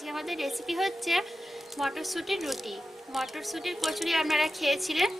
আজকে আমাদের রেসিপি হচ্ছে মটরশুঁটির রুটি। মটরশুঁটির কচুরি আপনারা খেয়েছিলেন?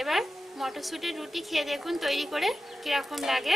এবার মটরশুঁটির রুটি খেয়ে দেখুন তৈরি করে কীরকম লাগে।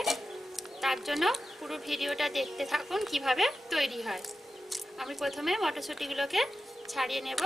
তার জন্য পুরো ভিডিওটা দেখতে থাকুন কীভাবে তৈরি হয়। আমি প্রথমে মটরশুঁটিগুলোকে ছাড়িয়ে নেব।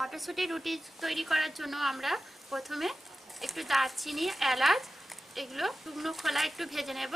মটরশুঁটির রুটি তৈরি করার জন্য আমরা প্রথমে একটু দারচিনি, এলাচ, এগুলো শুকনো খোলা একটু ভেজে নেব।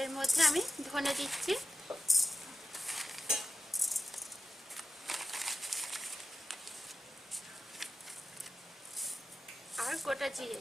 এর মধ্যে আমি ধনে দিচ্ছি। গোটা জিরে।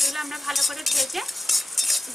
এগুলো আমরা ভালো করে ভেজে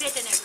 বেটে নেব।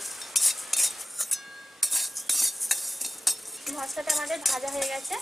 মশলাটা আমাদের ভাজা হয়ে গেছে।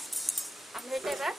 আমরা এটা এবার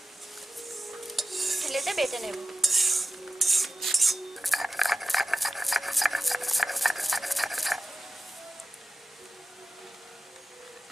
ছেলেতে বেটে নেব।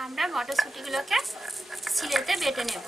আমরা মটরশুঁটিগুলোকে সিলেতে বেটে নেব।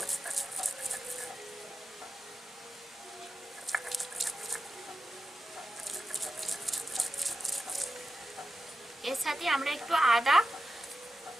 এর সাথে আমরা একটু আদা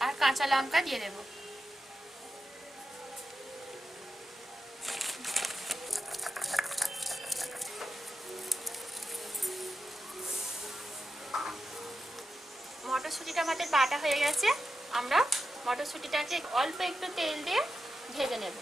আর কাঁচা লঙ্কা দিয়ে দেব। মটরশুঁটিটা আমাদের বাটা হয়ে গেছে। আমরা মটরশুঁটিটাকে অল্প একটু তেল দিয়ে ভেজে নেব।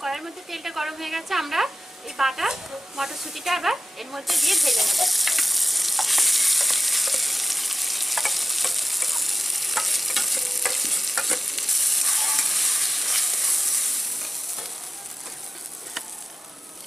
কড়ার মধ্যে তেলটা গরম হয়ে গেছে, আমরা এই বাটা মটরশুঁটিটা আবার এর মধ্যে দিয়ে ভেজে নেব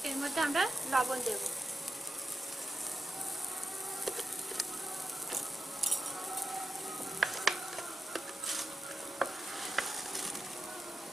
এর মধ্যে আমরা লবণ দেব।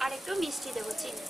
আর একটু মিষ্টি দেবো, চিনি।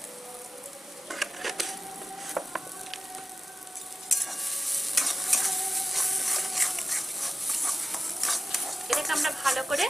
এটাকে আমরা ভালো করে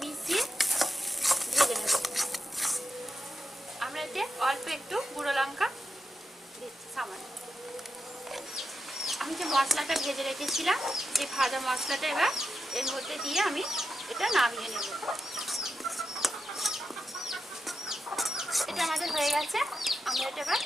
মিশিয়ে ভেজে নেব। আমরা এতে অল্প একটু গুঁড়ো লঙ্কা আমি যে মশলাটা ভেজে রেখেছিলাম, যে ভাজা মশলাটা এবার এর মধ্যে দিয়ে আমি এটা নামিয়ে নেব। এটা আমাদের হয়ে গেছে, আমরা এটা এবার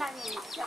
নামিয়ে নিচ্ছি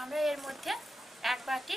আমরা এর মধ্যে এক বাটি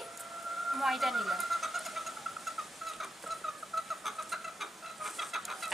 ময়দা নিলাম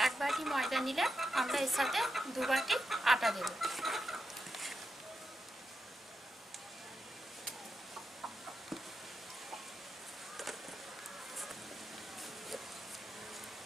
এক বাটি ময়দা নিলে আমরা এর সাথে দু বাটি আটা দেব।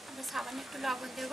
আমরা একটু লবণ দেব।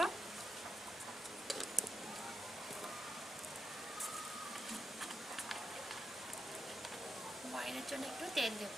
ময়নের জন্য একটু তেল দেব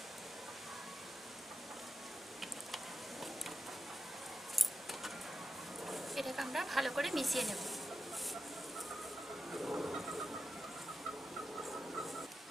এটাকে আমরা ভালো করে মিশিয়ে নেব।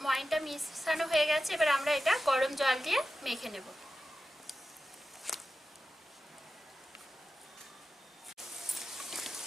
ময়নটা মিশানো হয়ে গেছে, এবার আমরা এটা গরম জল দিয়ে মেখে নেব।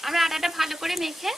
আমরা আটাটা ভালো করে মেখে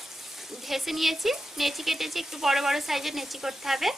ঘেসে নিয়েছি। নেচি কেটেছি, একটু বড় বড় সাইজের নেচি করতে হবে।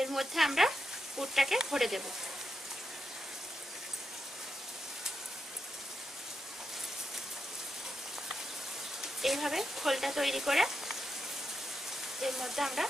এর মধ্যে আমরা পুরটাকে ভরে দেবো। এইভাবে খোলটা তৈরি করে এর মধ্যে আমরা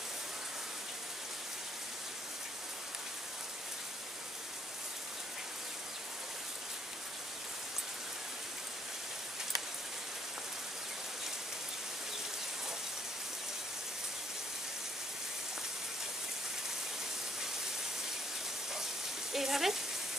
এইভাবে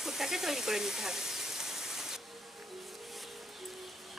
ফুটটাকে তৈরি করে নিতে হবে।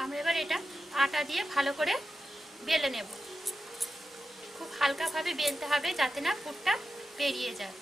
আমরা এবার এটা আটা দিয়ে ভালো করে বেলে নেব। খুব হালকাভাবে বেলতে হবে যাতে না পুরটা বেরিয়ে যায়।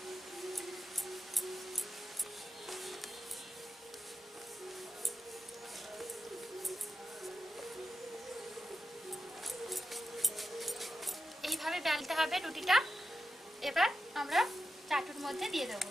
এইভাবে বেলতে হবে রুটিটা। এবার আমরা চাটুর মধ্যে দিয়ে দেবো।